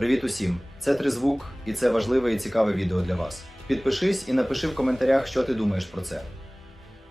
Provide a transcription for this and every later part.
Привіт усім! Це Тризвук, і це важливе і цікаве відео для вас. Підпишись і напиши в коментарях, що ти думаєш про це.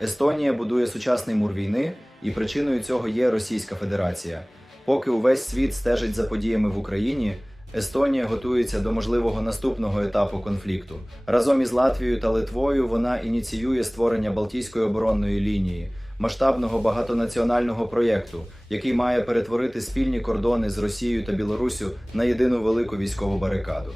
Естонія будує сучасний мур війни, і причиною цього є Російська Федерація. Поки увесь світ стежить за подіями в Україні, Естонія готується до можливого наступного етапу конфлікту. Разом із Латвією та Литвою вона ініціює створення Балтійської оборонної лінії, масштабного багатонаціонального проєкту, який має перетворити спільні кордони з Росією та Білоруссю на єдину велику військову барикаду.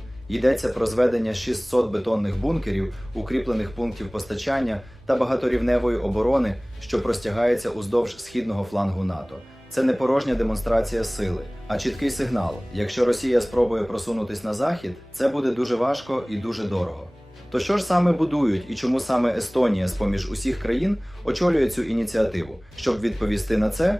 Йдеться про зведення 600 бетонних бункерів, укріплених пунктів постачання та багаторівневої оборони, що простягається уздовж східного флангу НАТО. Це не порожня демонстрація сили, а чіткий сигнал. Якщо Росія спробує просунутись на захід, це буде дуже важко і дуже дорого. То що ж саме будують і чому саме Естонія з поміж усіх країн очолює цю ініціативу? Щоб відповісти на це,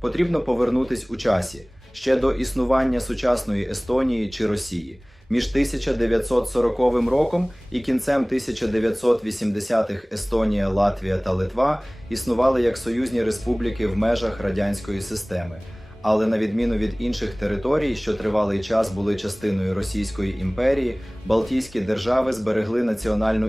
потрібно повернутись у часі ще до існування сучасної Естонії чи Росії. Між 1940 роком і кінцем 1980-х Естонія, Латвія та Литва існували як союзні республіки в межах радянської системи. Але на відміну від інших територій, що тривалий час були частиною Російської імперії, Балтійські держави зберегли національну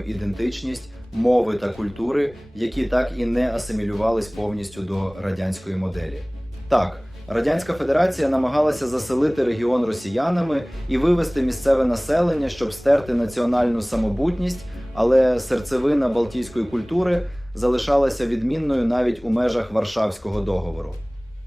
ідентичність, мови та культури, які так і не асимілювались повністю до радянської моделі. Так, Радянська Федерація намагалася заселити регіон росіянами і вивести місцеве населення, щоб стерти національну самобутність, але серцевина балтійської культури залишалася відмінною навіть у межах Варшавського договору.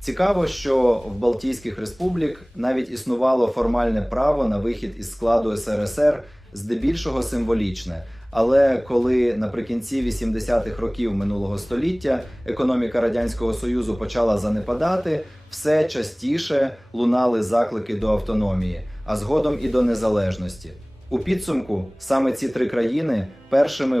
Цікаво, що в Балтійських республік навіть існувало формальне право на вихід із складу СРСР, здебільшого символічне. Але коли наприкінці 80-х років минулого століття економіка радянського союзу почала занепадати, все частіше лунали заклики до автономії, а згодом і до незалежності. У підсумку саме ці три країни першими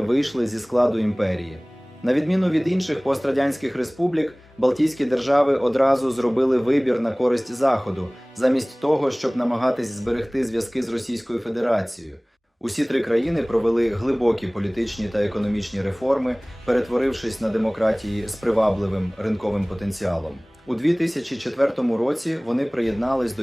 вийшли зі складу імперії. На відміну від інших пострадянських республік, Балтійські держави одразу зробили вибір на користь Заходу, замість того, щоб намагатись зберегти зв'язки з Російською Федерацією. Усі три країни провели глибокі політичні та економічні реформи, перетворившись на демократії з привабливим ринковим потенціалом. У 2004 році вони приєднались до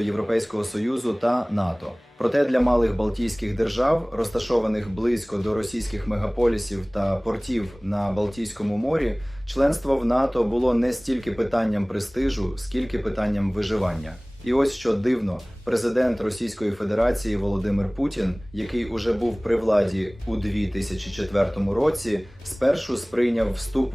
Європейського союзу та НАТО. Проте для малих балтійських держав, розташованих близько до російських мегаполісів та портів на Балтійському морі, членство в НАТО було не стільки питанням престижу, скільки питанням виживання. І ось що дивно, президент Російської Федерації Володимир Путін, який уже був при владі у 2004 році, спершу сприйняв вступ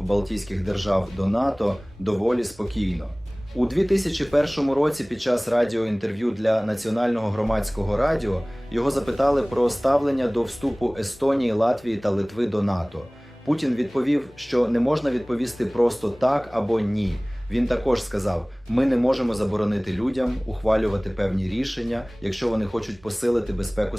Балтійських держав до НАТО доволі спокійно. У 2001 році під час радіоінтерв'ю для національного громадського радіо його запитали про ставлення до вступу Естонії, Латвії та Литви до НАТО. Путін відповів, що не можна відповісти просто так або ні. Він також сказав: ми не можемо заборонити людям ухвалювати певні рішення, якщо вони хочуть посилити безпеку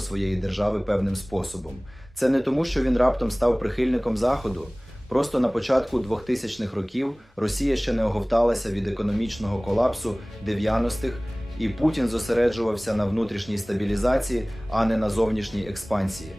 своєї держави певним способом. Це не тому, що він раптом став прихильником заходу. Просто на початку 2000-х років Росія ще не оговталася від економічного колапсу 90-х, і Путін зосереджувався на внутрішній стабілізації, а не на зовнішній експансії.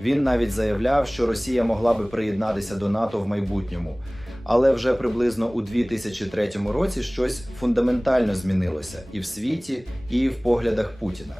Він навіть заявляв, що Росія могла би приєднатися до НАТО в майбутньому. Але вже приблизно у 2003 році щось фундаментально змінилося і в світі, і в поглядах Путіна.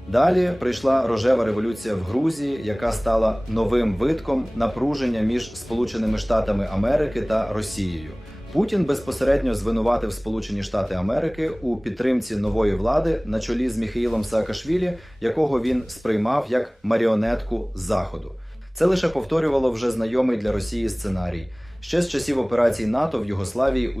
Далі прийшла рожева революція в Грузії, яка стала новим витком напруження між Сполученими Штатами Америки та Росією. Путін безпосередньо звинуватив Сполучені Штати Америки у підтримці нової влади на чолі з Міхаїлом Саакашвілі, якого він сприймав як маріонетку Заходу. Це лише повторювало вже знайомий для Росії сценарій ще з часів операцій НАТО в Югославії у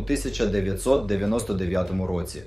1999 році.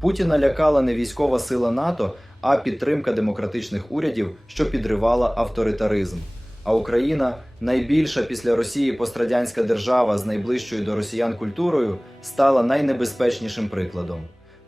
Путіна лякала не військова сила НАТО, а підтримка демократичних урядів, що підривала авторитаризм. А Україна, найбільша після Росії пострадянська держава з найближчою до росіян культурою, стала найнебезпечнішим прикладом.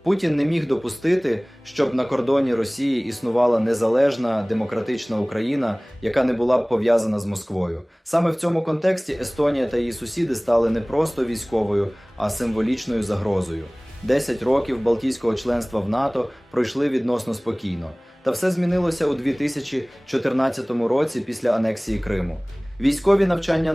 Путін не міг допустити, щоб на кордоні Росії існувала незалежна демократична Україна, яка не була б пов'язана з Москвою. Саме в цьому контексті Естонія та її сусіди стали не просто військовою, а символічною загрозою. Десять років Балтійського членства в НАТО пройшли відносно спокійно. Та все змінилося у 2014 році після анексії Криму. Військові навчання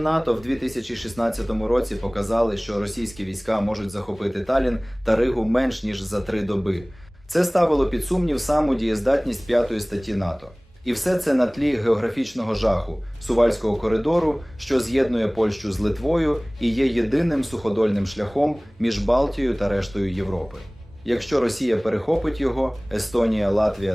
НАТО в 2016 році показали, що російські війська можуть захопити Талін та Ригу менш ніж за три доби. Це ставило під сумнів саму дієздатність п'ятої статті НАТО. І все це на тлі географічного жаху Сувальського коридору, що з'єднує Польщу з Литвою і є єдиним суходольним шляхом між Балтією та рештою Європи. Якщо Росія перехопить його, Естонія, Латвія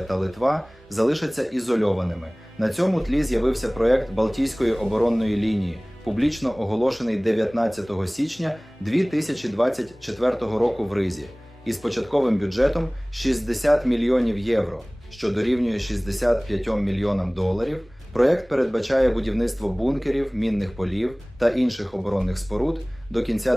та Литва залишаться ізольованими. На цьому тлі з'явився проект Балтійської оборонної лінії, публічно оголошений 19 січня 2024 року в Ризі, із початковим бюджетом 60 мільйонів євро, що дорівнює 65 мільйонам доларів. Проект передбачає будівництво бункерів, мінних полів та інших оборонних споруд до кінця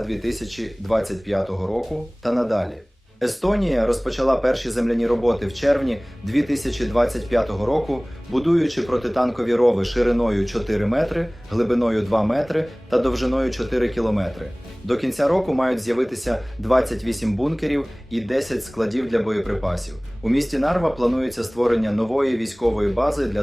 2025 року та надалі. Естонія розпочала перші земляні роботи в червні 2025 року, будуючи протитанкові рови шириною 4 метри, глибиною 2 метри та довжиною 4 кілометри. До кінця року мають з'явитися 28 бункерів і 10 складів для боєприпасів. У місті Нарва планується створення нової військової бази для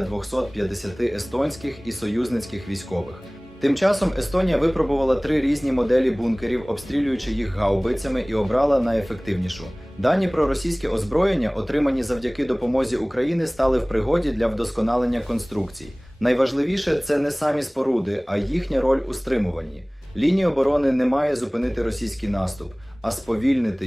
250 естонських і союзницьких військових. Тим часом Естонія випробувала три різні моделі бункерів, обстрілюючи їх гаубицями і обрала найефективнішу. Дані про російське озброєння, отримані завдяки допомозі України, стали в пригоді для вдосконалення конструкцій. Найважливіше це не самі споруди, а їхня роль у стримуванні. Лінії оборони не має зупинити російський наступ, а сповільнити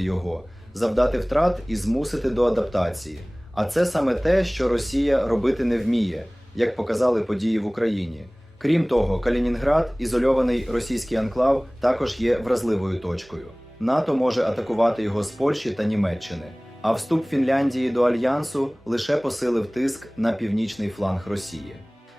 його, завдати втрат і змусити до адаптації. А це саме те, що Росія робити не вміє, як показали події в Україні. Крім того, Калінінград, ізольований російський анклав, також є вразливою точкою. НАТО може атакувати його з Польщі та Німеччини. А вступ Фінляндії до альянсу лише посилив тиск на північний фланг Росії.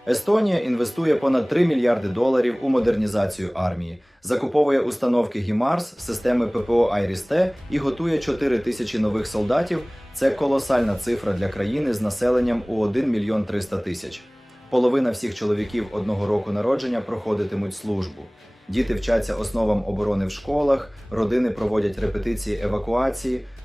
Естонія інвестує понад 3 мільярди доларів у модернізацію армії, закуповує установки Гімарс, системи ППО Айріс-Т і готує 4 тисячі нових солдатів. Це колосальна цифра для країни з населенням у 1 мільйон 300 тисяч. Половина всіх чоловіків одного року народження проходитимуть службу. Діти вчаться основам оборони в школах, родини проводять репетиції евакуації.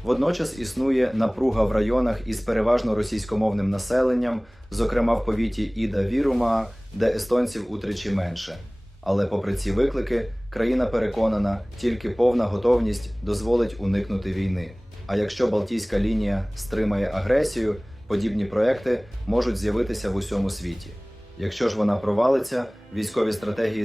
Водночас існує напруга в районах із переважно російськомовним населенням, зокрема в повіті Іда Вірума, де естонців утричі менше. Але попри ці виклики, країна переконана, тільки повна готовність дозволить уникнути війни. А якщо Балтійська лінія стримає агресію, подібні проекти можуть з'явитися в усьому світі. Якщо ж вона провалиться, військові стратегії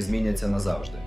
зміняться назавжди.